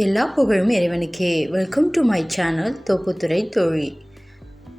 எல்லா புகழும் இறைவனுக்கே. Welcome to my channel Thopputhurai தொழில்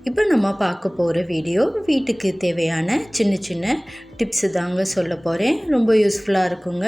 இப்போ நம்ம பார்க்க போகிற வீடியோ வீட்டுக்கு தேவையான சின்ன சின்ன டிப்ஸு தாங்க சொல்ல போகிறேன் ரொம்ப யூஸ்ஃபுல்லாக இருக்குங்க.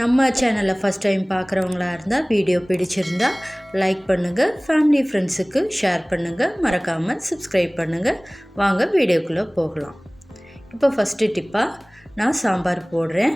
நம்ம சேனலை ஃபஸ்ட் டைம் பார்க்குறவங்களா இருந்தால் வீடியோ பிடிச்சிருந்தா லைக் பண்ணுங்கள் ஃபேமிலி ஃப்ரெண்ட்ஸுக்கு ஷேர் பண்ணுங்கள் மறக்காமல் சப்ஸ்கிரைப் பண்ணுங்கள் வாங்க வீடியோக்குள்ளே போகலாம். இப்போ ஃபஸ்ட்டு டிப்பாக நான் சாம்பார் போடுறேன்.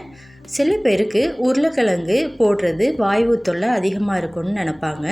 சில பேருக்கு உருளைக்கிழங்கு போடுறது வாய்வு தொல்லை அதிகமாக இருக்கும்னு நினப்பாங்க.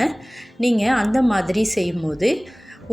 நீங்கள் அந்த மாதிரி செய்யும்போது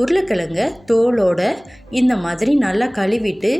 உருளைக்கிழங்க தோலோட இந்த மாதிரி நல்லா கழுவிட்டு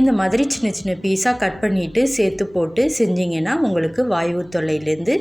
இந்த மாதிரி சின்ன சின்ன பீஸாக கட் பண்ணிவிட்டு சேர்த்து போட்டு செஞ்சிங்கன்னா உங்களுக்கு வாயு தொல்லையிலேருந்து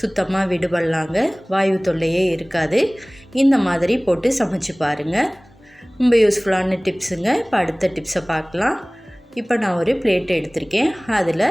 சுத்தமாக விடுபடலாங்க. வாயு தொல்லையே இருக்காது. இந்த மாதிரி போட்டு சமைச்சு பாருங்கள் ரொம்ப யூஸ்ஃபுல்லான டிப்ஸுங்க இப்போ அடுத்த டிப்ஸை பார்க்கலாம். இப்போ நான் ஒரு பிளேட் எடுத்திருக்கேன். அதில்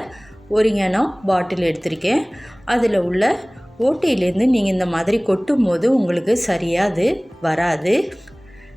ஒரிங்கானோ பாட்டில் எடுத்திருக்கேன். அதில் உள்ள ஓட்டையிலேருந்து நீங்கள் இந்த மாதிரி கொட்டும் போது உங்களுக்கு சரியாக அது வராது.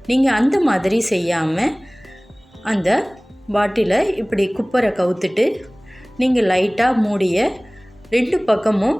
நீங்கள் அந்த மாதிரி செய்யாமல் அந்த பாட்டிலை இப்படி குப்பரை கவுத்துட்டு நீங்கள் லைட்டாக மூடிய ரெண்டு பக்கமும்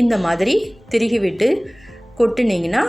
இந்த மாதிரி திருகி விட்டு கொட்டுனீங்கன்னா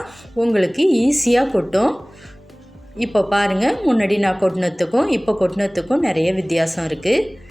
உங்களுக்கு ஈஸியாக கொட்டும். இப்போ பாருங்கள் முன்னாடி நான் கொட்டினத்துக்கும் இப்போ கொட்டினத்துக்கும் நிறைய வித்தியாசம் இருக்குது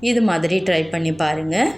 இது மாதிரி ட்ரை பண்ணி பாருங்கள்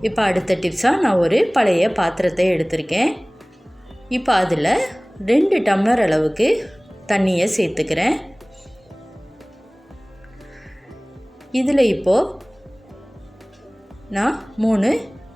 இப்போ அடுத்த டிப்ஸாக நான் ஒரு பழைய பாத்திரத்தை எடுத்திருக்கேன். இப்போ அதில் ரெண்டு டம்ளர் அளவுக்கு தண்ணியை சேர்த்துக்கிறேன். இதில் இப்போது நான் மூணு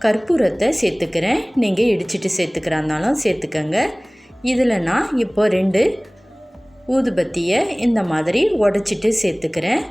கற்பூரத்தை சேர்த்துக்கிறேன். நீங்கள் இடிச்சிட்டு சேர்த்துக்கிறாந்தாலும் சேர்த்துக்கங்க. இதில் நான் இப்போ ரெண்டு ஊதுபத்தியை இந்த மாதிரி உடச்சிட்டு சேர்த்துக்கிறேன்.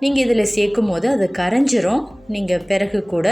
நீங்கள் இதில் சேர்க்கும் போது அது கரைஞ்சிரும். நீங்கள் பிறகு கூட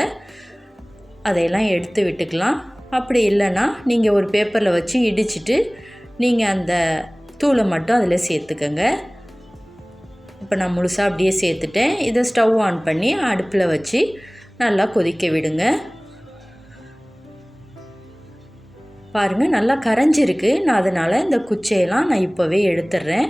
அதையெல்லாம் எடுத்து விட்டுக்கலாம். அப்படி இல்லைன்னா நீங்கள் ஒரு பேப்பரில் வச்சு இடிச்சிட்டு நீங்கள் அந்த தூளை மட்டும் அதில் சேர்த்துக்கோங்க. இப்போ நான் முழுசாக அப்படியே சேர்த்துட்டேன். இதை ஸ்டவ் ஆன் பண்ணி அடுப்பில் வச்சு நல்லா கொதிக்க விடுங்க. பாருங்கள் நல்லா கரைஞ்சிருக்கு. நான் அதனால் இந்த குச்சையெல்லாம் நான் இப்போவே எடுத்துடுறேன்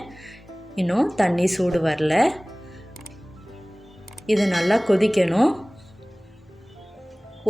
இன்னும் தண்ணி சூடு வரல. இது நல்லா கொதிக்கணும்.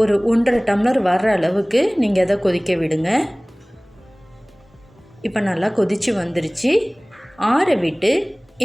ஒரு ஒன்றரை டம்ளர் வர்ற அளவுக்கு நீங்கள் அதை கொதிக்க விடுங்க. இப்போ நல்லா கொதித்து வந்துருச்சு. ஆற விட்டு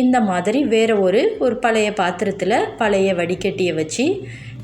இந்த மாதிரி வேறு ஒரு ஒரு பழைய பாத்திரத்தில் பழைய வடிகட்டியை வச்சு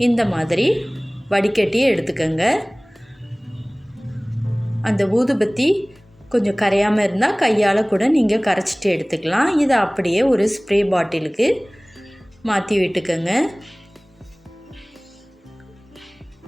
இந்த மாதிரி வடிகட்டியை எடுத்துக்கோங்க. அந்த ஊதுபத்தி கொஞ்சம் கரையாமல் இருந்தால் கையால் கூட நீங்கள் கரைச்சிட்டு எடுத்துக்கலாம். இதை அப்படியே ஒரு ஸ்ப்ரே பாட்டிலுக்கு மாற்றி விட்டுக்கோங்க.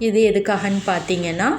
இது எதுக்காகன்னு பார்த்தீங்கன்னா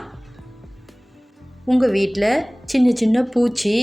உங்கள் வீட்டில் சின்ன சின்ன பூச்சி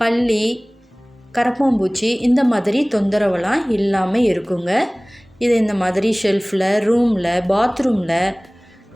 பள்ளி கரப்பாம்பூச்சி இந்த மாதிரி தொந்தரவெல்லாம் இல்லாமல் இருக்குங்க. இது இந்த மாதிரி ஷெல்ஃபில் ரூமில் பாத்ரூமில்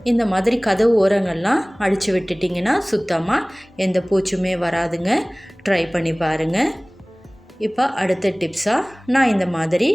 இந்த மாதிரி கதவு ஓரங்கள்லாம் அடித்து விட்டுட்டிங்கன்னா சுத்தமாக எந்த பூச்சுமே வராதுங்க. ட்ரை பண்ணி பாருங்கள் இப்போ அடுத்த டிப்ஸாக நான் இந்த மாதிரி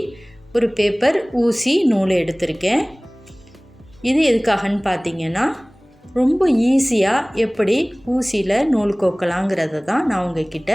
ஒரு பேப்பர் ஊசி நூல் எடுத்திருக்கேன். இது எதுக்காகன்னு பார்த்தீங்கன்னா ரொம்ப ஈஸியாக எப்படி ஊசியில் நூல் கோக்கலாங்கிறத தான் நான் உங்ககிட்ட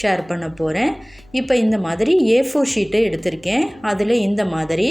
ஷேர் பண்ண போகிறேன் இப்போ இந்த மாதிரி ஏ ஃபோர் ஷீட்டை எடுத்திருக்கேன். அதில் இந்த மாதிரி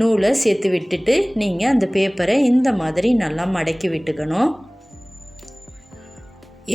நூலை சேர்த்து விட்டுட்டு நீங்கள் அந்த பேப்பரை இந்த மாதிரி நல்லா மடக்கி விட்டுக்கணும்.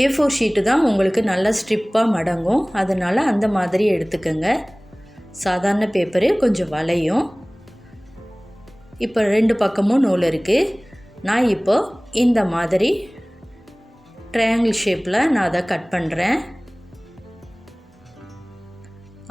ஏ ஃபோர் ஷீட்டு தான் உங்களுக்கு நல்லா ஸ்ட்ரிப்பாக மடங்கும். அதனால் அந்த மாதிரி எடுத்துக்கோங்க. சாதாரண பேப்பரு கொஞ்சம் வளையும். இப்போ ரெண்டு பக்கமும் நூல் இருக்குது நான் இப்போ இந்த மாதிரி ட்ரையாங்கிள் ஷேப்பில் நான் அதை கட் பண்ணுறேன்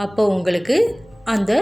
அப்போ உங்களுக்கு அந்த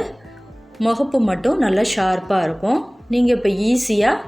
முகப்பு மட்டும் நல்லா ஷார்ப்பாக இருக்கும். நீங்கள் இப்போ ஈஸியாக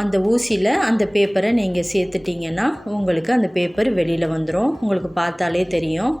அந்த ஊசியில் அந்த பேப்பரை நீங்கள் சேர்த்துட்டிங்கன்னா உங்களுக்கு அந்த பேப்பர் வெளியில் வந்துடும் உங்களுக்கு பார்த்தாலே தெரியும்.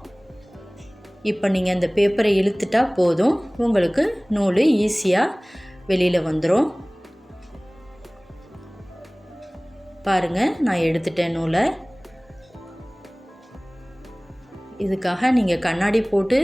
இப்போ நீங்கள் அந்த பேப்பரை இழுத்துட்டா போதும். உங்களுக்கு நூல் ஈஸியாக வெளியில் வந்துடும் பாருங்கள் நான் எடுத்துட்டேன் நூலை. இதுக்காக நீங்கள் கண்ணாடி போட்டு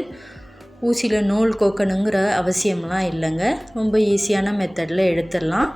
ஊசியில் நூல் கோக்கணுங்கிற அவசியம்லாம் இல்லைங்க. ரொம்ப ஈஸியான மெத்தடில் எடுத்துடலாம்.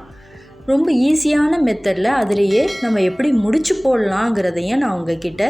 ரொம்ப ஈஸியான மெத்தடில் அதுலேயே நம்ம எப்படி முடிச்சு போடலாங்கிறதையும் நான் உங்ககிட்ட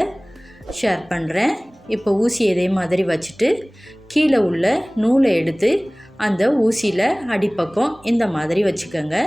ஷேர் பண்ணுறேன் இப்போ ஊசி இதே மாதிரி வச்சுட்டு கீழே உள்ள நூலை எடுத்து அந்த ஊசியில் அடிப்பக்கம் இந்த மாதிரி வச்சுக்கோங்க.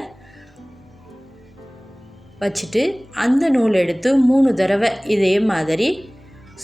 வச்சுட்டு அந்த நூல் எடுத்து மூணு தடவை இதே மாதிரி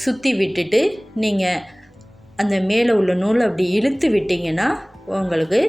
சுற்றி விட்டுட்டு நீங்கள் அந்த மேலே உள்ள நூலை அப்படி இழுத்து விட்டிங்கன்னா உங்களுக்கு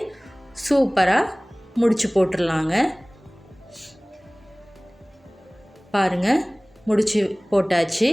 சூப்பராக முடிச்சு போட்டுடலாங்க பாருங்கள் முடிச்சு போட்டாச்சு.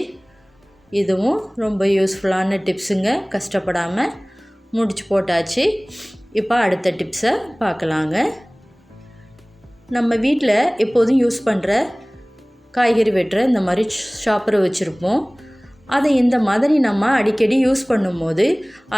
இதுவும் ரொம்ப யூஸ்ஃபுல்லான டிப்ஸுங்க கஷ்டப்படாமல் முடிச்சு போட்டாச்சு. இப்போ அடுத்த டிப்ஸை பார்க்கலாங்க நம்ம வீட்டில் எப்போதும் யூஸ் பண்ணுற காய்கறி வெட்டுற இந்த மாதிரி ஷாப்பரை வச்சுருப்போம். அதை இந்த மாதிரி நம்ம அடிக்கடி யூஸ் பண்ணும்போது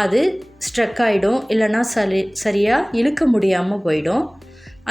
அது ஸ்ட்ரக் ஆகிடும் இல்லைன்னா சரி சரியாக இழுக்க முடியாமல் போயிடும்.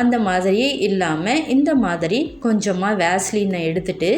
அந்த மாதிரி இல்லாமல் இந்த மாதிரி கொஞ்சமாக வேஸ்லினை எடுத்துகிட்டு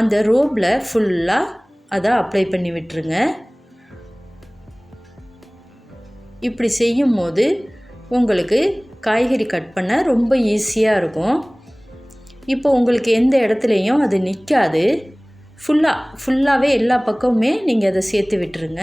அந்த ரோப்பில் ஃபுல்லாக அதை அப்ளை பண்ணி விட்டுருங்க. இப்படி செய்யும் போது உங்களுக்கு காய்கறி கட் பண்ண ரொம்ப ஈஸியாக இருக்கும். இப்போ உங்களுக்கு எந்த இடத்துலையும் அது நிற்காது ஃபுல்லாக ஃபுல்லாகவே எல்லா பக்கமுமே நீங்கள் அதை சேர்த்து விட்டுருங்க.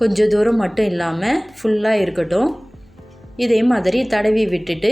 கொஞ்சம் தூரம் மட்டும் இல்லாமல் ஃபுல்லாக இருக்கட்டும். இதே மாதிரி தடவி விட்டுட்டு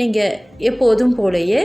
நீங்கள் எப்போதும் போலையே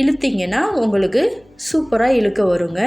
இழுத்திங்கன்னா உங்களுக்கு சூப்பராக இழுக்க வருங்க.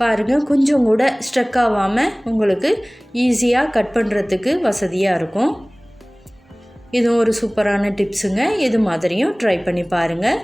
பாருங்கள் கொஞ்சம் கூட ஸ்ட்ரக் ஆகாமல் உங்களுக்கு ஈஸியாக கட் பண்ணுறதுக்கு வசதியாக இருக்கும். இதுவும் ஒரு சூப்பரான டிப்ஸுங்க இது மாதிரியும் ட்ரை பண்ணி பாருங்கள்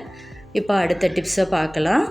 இப்போ அடுத்த டிப்ஸை பார்க்கலாம்.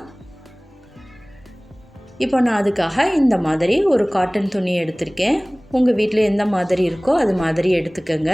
இப்போ நான் அதுக்காக இந்த மாதிரி ஒரு காட்டன் துணி எடுத்திருக்கேன். உங்கள் வீட்டில் எந்த மாதிரி இருக்கோ அது மாதிரி எடுத்துக்கோங்க.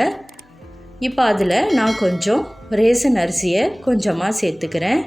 இப்போ அதில் நான் கொஞ்சம் ரேசன் அரிசியை கொஞ்சமாக சேர்த்துக்கிறேன்.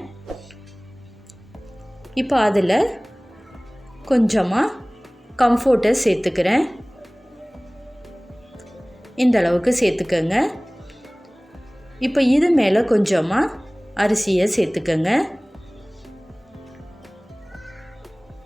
இப்போ அதில் கொஞ்சமாக கம்ஃபோர்ட்டை சேர்த்துக்கிறேன். இந்த அளவுக்கு சேர்த்துக்கோங்க. இப்போ இது மேலே கொஞ்சமாக அரிசியை சேர்த்துக்கோங்க.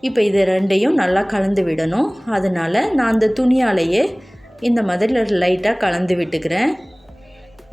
இப்போ இது ரெண்டையும் நல்லா கலந்து விடணும். அதனால் நான் அந்த துணியாலேயே இந்த மாதிரி லைட்டாக கலந்து விட்டுக்கிறேன்.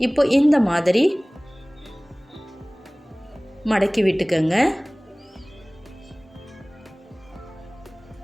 இப்போ இந்த மாதிரி மடக்கி விட்டுக்கோங்க.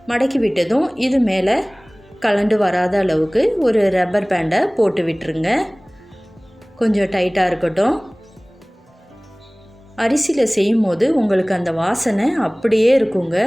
மடக்கி விட்டதும் இது மேலே கலண்டு வராத அளவுக்கு ஒரு ரப்பர் பேண்டை போட்டு விட்டுருங்க. கொஞ்சம் டைட்டாக இருக்கட்டும். அரிசியில் செய்யும் போது உங்களுக்கு அந்த வாசனை அப்படியே இருக்குங்க.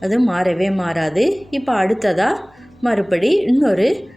அது மாறவே மாறாது. இப்போ அடுத்ததாக மறுபடி இன்னொரு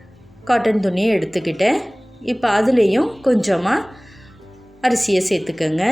காட்டன் துணியை எடுத்துக்கிட்டேன். இப்போ அதுலேயும் கொஞ்சமாக அரிசியை சேர்த்துக்கோங்க.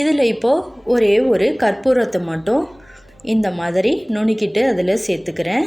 இதில் இப்போது ஒரே ஒரு கற்பூரத்தை மட்டும் இந்த மாதிரி நுணுக்கிட்டு அதில் சேர்த்துக்கிறேன்.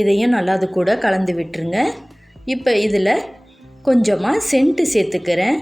இதையும் நல்லா அது கூட கலந்து விட்டுருங்க. இப்போ இதில் கொஞ்சமாக சென்ட்டு சேர்த்துக்கிறேன்.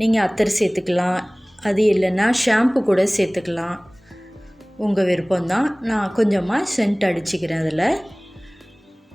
நீங்கள் அத்தர் சேர்த்துக்கலாம். அது இல்லைன்னா ஷாம்பு கூட சேர்த்துக்கலாம். உங்கள் விருப்பம்தான். நான் கொஞ்சமாக சென்ட் அடிச்சுக்கிறேன் அதில்.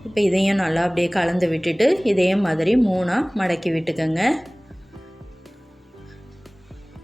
இப்போ இதையும் நல்லா அப்படியே கலந்து விட்டுட்டு இதே மாதிரி மூணாக மடக்கி விட்டுக்கோங்க.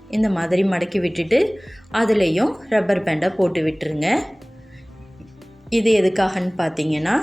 இந்த மாதிரி மடக்கி விட்டுட்டு அதுலேயும் ரப்பர் பேண்டை போட்டு விட்டுருங்க. இது எதுக்காகன்னு பார்த்தீங்கன்னா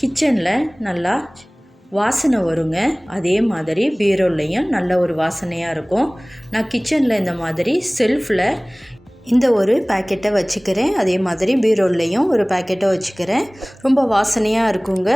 கிச்சனில் நல்லா வாசனை வருங்க. அதே மாதிரி பீரோல்லையும் நல்ல ஒரு வாசனையாக இருக்கும். நான் கிச்சனில் இந்த மாதிரி செல்ஃபில் இந்த ஒரு பேக்கெட்டை வச்சுக்கிறேன். அதே மாதிரி பீரோல்லையும் ஒரு பேக்கெட்டை வச்சுக்கிறேன். ரொம்ப வாசனையாக இருக்குங்க.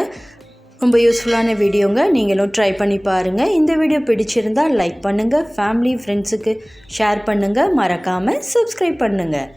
ரொம்ப யூஸ்ஃபுல்லான வீடியோங்க. நீங்களும் ட்ரை பண்ணி பாருங்கள் இந்த வீடியோ பிடிச்சிருந்தால் லைக் பண்ணுங்கள் ஃபேமிலி ஃப்ரெண்ட்ஸுக்கு ஷேர் பண்ணுங்கள் மறக்காமல் சப்ஸ்கிரைப் பண்ணுங்கள்